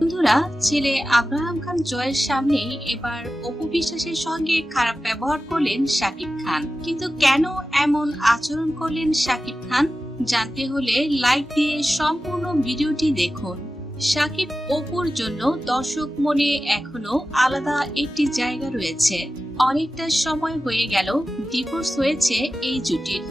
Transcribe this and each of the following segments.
বন্ধুরা, ছেলে আব্রাহাম খান জয়ের সামনে এবার অপু বিশ্বাসের সঙ্গে খারাপ ব্যবহার করলেন শাকিব খান। কিন্তু কেন এমন আচরণ করলেন শাকিব খান? জানতে হলে লাইক দিয়ে সম্পূর্ণ ভিডিওটি দেখুন। শাকিব অপুর জন্য দর্শক মনে এখনও আলাদা একটি জায়গা রয়েছে। অনেকটা সময় হয়ে গেল ডিভোর্স হয়েছে এই জুটির।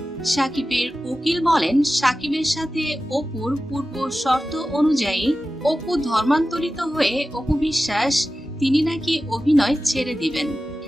সাকিবের উকিল বলেন সাকিবের সাথে অপুর পূর্ব শর্ত অনুযায়ী অপু ধর্মান্তরিত হয়ে অপু বিশ্বাস, তিনি নাকি অভিনয় ছেড়ে দিবেন।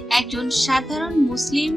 একজন সাধারণ মুসলিম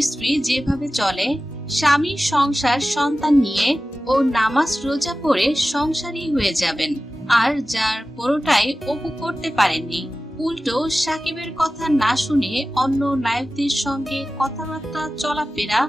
স্ত্রী যেভাবে চলে, স্বামী সংসার সন্তান নিয়ে ও নামাজ রোজা পড়ে সংসারী হয়ে যাবেন। আর যার কোনোটাই অপু করতে পারেননি, উল্টো সাকিবের কথা না শুনে অন্য নায়কদের সঙ্গে কথাবার্তা, চলাফেরা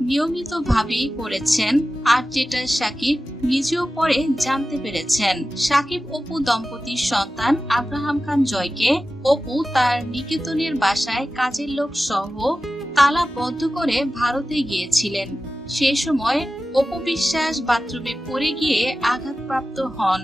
নিয়মিত ভাবেই করেছেন আর যেটা সাকিব নিজেও পরে জানতে পেরেছেন। সাকিব অপু দম্পতির সন্তান আব্রাহাম খান জয়কে, অপু তার নিকেতনের বাসায় কাজের লোক সহ তালা বদ্ধ করে ভারতে গিয়েছিলেন। সে সময় অপু বিশ্বাস বাথরুমে পড়ে গিয়ে আঘাতপ্রাপ্ত হন।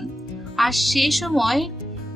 আর সে সময়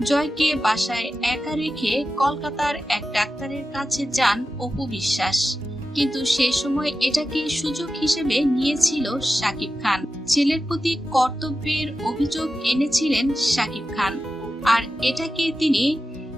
জয়কে বাসায় একা রেখে কলকাতার এক ডাক্তারের কাছে যান অপু বিশ্বাস। কিন্তু সে সময় এটাকে সুযোগ হিসেবে নিয়েছিল শাকিব খান। ছেলের প্রতি কর্তব্যের অভিযোগ এনেছিলেন শাকিব খান। আর এটাকে তিনি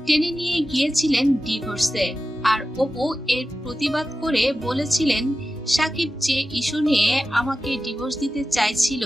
টেনে নিয়ে গিয়েছিলেন ডিভোর্সে। আর অপু এর প্রতিবাদ করে বলেছিলেন সাকিব যে ইস্যু নিয়ে আমাকে ডিভোর্স দিতে চাইছিল,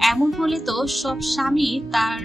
এমন হলে তো সব স্বামী তার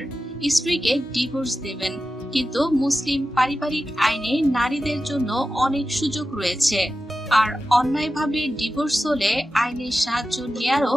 স্ত্রীকে ডিভোর্স দেবেন। কিন্তু মুসলিম পারিবারিক আইনে নারীদের জন্য অনেক সুযোগ রয়েছে। আর অন্যায়ভাবে ডিভোর্স হলে আইনের সাহায্য নেয়ারও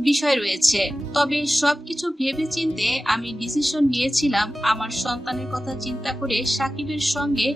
বিষয় রয়েছে। তবে সবকিছু ভেবে চিনতে আমি ডিসিশন নিয়েছিলাম আমার সন্তানের কথা চিন্তা করে সাকিবের সঙ্গে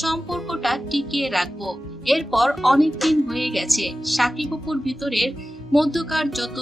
সম্পর্কটা টিকিয়ে রাখব। এরপর অনেক দিন হয়ে গেছে। সাকিব অপুর ভিতরের মধ্যকার যত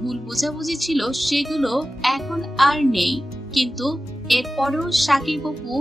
ভুল বোঝাবুঝি ছিল সেগুলো এখন আর নেই। কিন্তু এরপরেও সাকিব অপু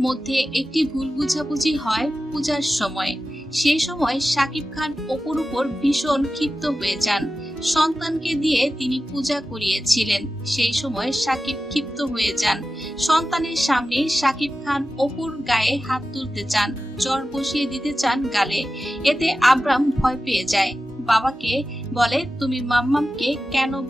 মধ্যে একটি ভুল বুঝাবুঝি হয় পূজার সময়। সে সময় সাকিব খান অপুর উপর ভীষণ ক্ষিপ্ত হয়ে যান। সন্তানকে দিয়ে তিনি পূজা করিয়েছিলেন। সেই সময় সাকিব ক্ষিপ্ত হয়ে যান। সন্তানের সামনে সাকিব খান অপুর গায়ে হাত তুলতে চান জ্বর বসিয়ে দিতে চান গালে। এতে আব্রাম ভয় পেয়ে যায়। বাবাকে বলে, তুমি মাম্মামকে কেন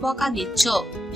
বকা দিচ্ছ?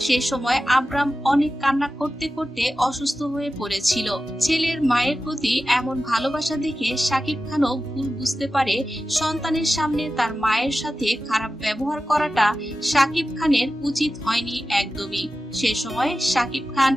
সে সময় আব্রাম অনেক কান্না করতে করতে অসুস্থ হয়ে পড়েছিল। ছেলের মায়ের প্রতি এমন ভালোবাসা দেখে সাকিব খানও ভুল বুঝতে পারে। সন্তানের সামনে তার মায়ের সাথে খারাপ ব্যবহার করাটা সাকিব খানের উচিত হয়নি একদমই। সে সময় সাকিব খান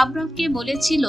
আব্রামকে বলেছিল,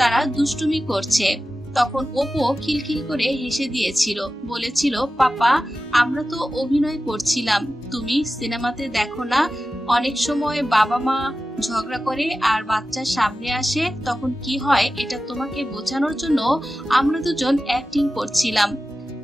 তারা দুষ্টুমি করছে। তখন অপু খিলখিল করে হেসে দিয়েছিল, বলেছিল, পাপা, আমরা তো অভিনয় করছিলাম। তুমি সিনেমাতে দেখো না, অনেক সময় বাবা মা ঝগড়া করে আর বাচ্চা সামনে আসে, তখন কি হয় এটা তোমাকে বোঝানোর জন্য আমরা দুজন অ্যাক্টিং করছিলাম।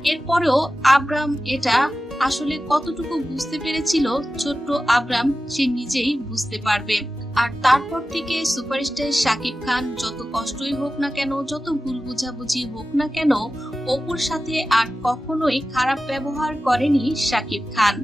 এরপরেও আব্রাম এটা আসলে কতটুকু বুঝতে পেরেছিল ছোট্ট আব্রাম সে নিজেই বুঝতে পারবে। আর তারপর থেকে সুপারস্টার শাকিব খান যত কষ্টই হোক না কেন, যত ভুল বুঝাবুঝি হোক না কেন, অপুর সাথে আর কখনোই খারাপ ব্যবহার করেনি শাকিব খান।